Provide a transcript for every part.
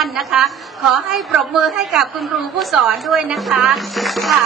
านนะคะ ขอให้ปรบมือให้กับคุณครูผู้สอนด้วยนะคะค่ะ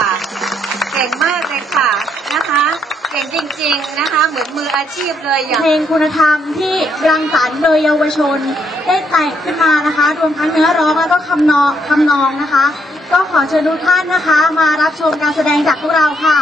เก่งมากเลยค่ะนะคะเก่งจริงๆนะคะเหมือนมืออาชีพเลยอย่างเพลงคุณธรรมที่รังสรรค์โดยเยาวชน ได้แต่งขึ้นมานะคะรวมทั้งเนื้อร้องแล้วก็คำนองคำนองนะคะ ก็ขอเชิญทุกท่านนะคะ มารับชมการแสดงจากพวกเราค่ะ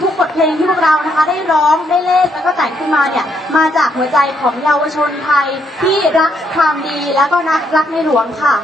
ทุกบทเพลงที่พวกเรานะคะ ได้ร้องได้เล่นแล้วก็แต่งขึ้นมาเนี่ยมาจากหัวใจของเยาวชนไทยที่รักความดีแล้วก็นักรักในหลวงค่ะ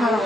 ฮัลโหล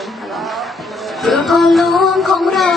เพื่อพ่อหลวงของเรา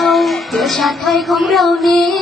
เพื่อชาติไทยของเรานี้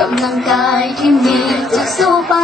กำลังกายที่มีจะสู้ไป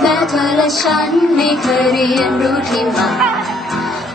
แม้เธอและฉันไม่เคยเรียนรู้ที่มา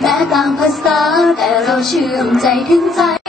แม้ต่างภาษาแต่เราเชื่อมใจถึงใจ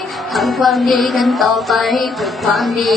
ำความดีกันต่อไปเพื่อความดี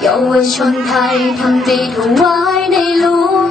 เยาวชนไทยทำดีถวายในลวง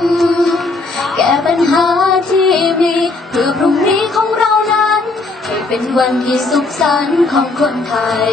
แก้ปัญหาที่มีเพื่อพรุ่งนี้ของเรานั้นให้เป็นวันที่สุขสันต์ของคนไทย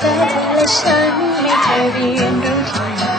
แต่และฉันไม่เคยเรียนรู้ที่มา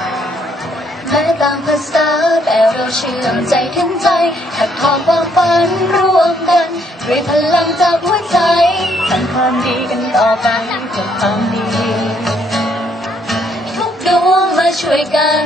แม้ต่างภาษา เราเชื่อมใจถึงใจถักทอความฝันร่วมกันด้วยพลังจากหัวใจทำความดีกันต่อไปเพื่อความดีทุกดวงมาช่วยกัน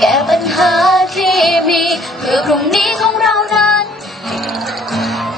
แก้ปัญหาที่มีเพื่อพรุ่งนี้ของเรานั้น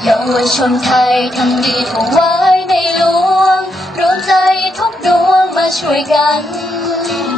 เยาวชนไทยทำดีถวายในหลวงรวมใจทุกดวงมาช่วยกัน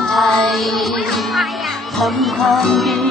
ไทยทำความดีกัน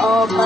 ต่อไป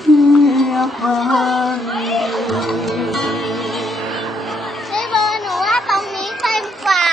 เพื่อความดีช่วยเบอร์หนูว่าตรงนี้เต็มกว่า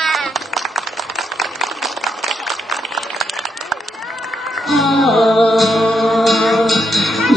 พ่อ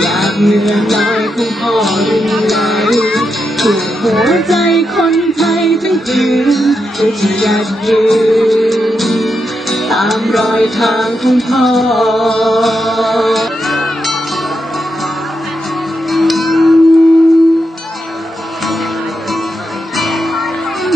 อยากเหนื่อยน้อยของพ่อรินไหลถูกหัวใจคนไทยทั้งคืนเพื่อที่อยากยืน อยทางของพ่อ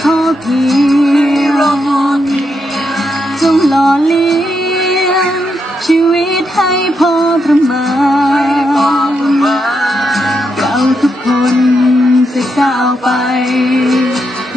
พ่อเพียงจงหล่อเลี้ยงชีวิตให้พ่อประมาณเราทุกคนจะก้าวไป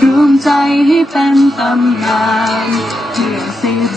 รวมใจให้เป็นตำนาน เพื่อ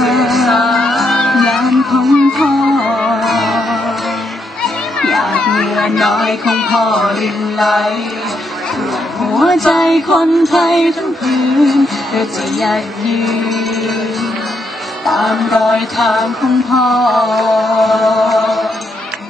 สืบสานงานของพ่อ อยากเหงื่อน้อยของพ่อรินไหลหัวใจคนไทยทั้งคืนเราจะอยากยืนตามรอยทางของพ่อ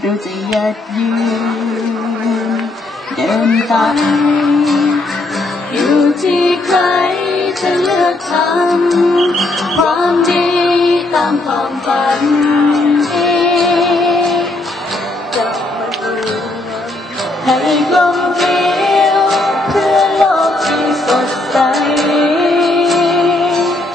เราจะยากยืนเดินตามอยู่ที่ใคร ฉันเลือกทำความดี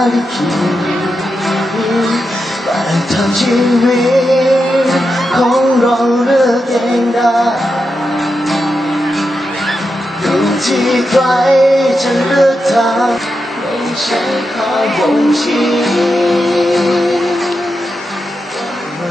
ฟ้าลิขิตแต่ทางชีวิตของเราเลือกเองได้อยู่ที่ใครจะเลือกทางไม่ใช่คอยบ่งชี้มั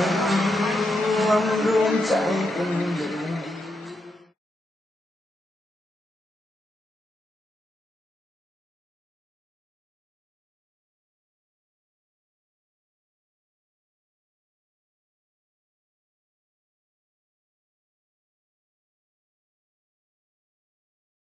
นรวมรวมใจกันอยู่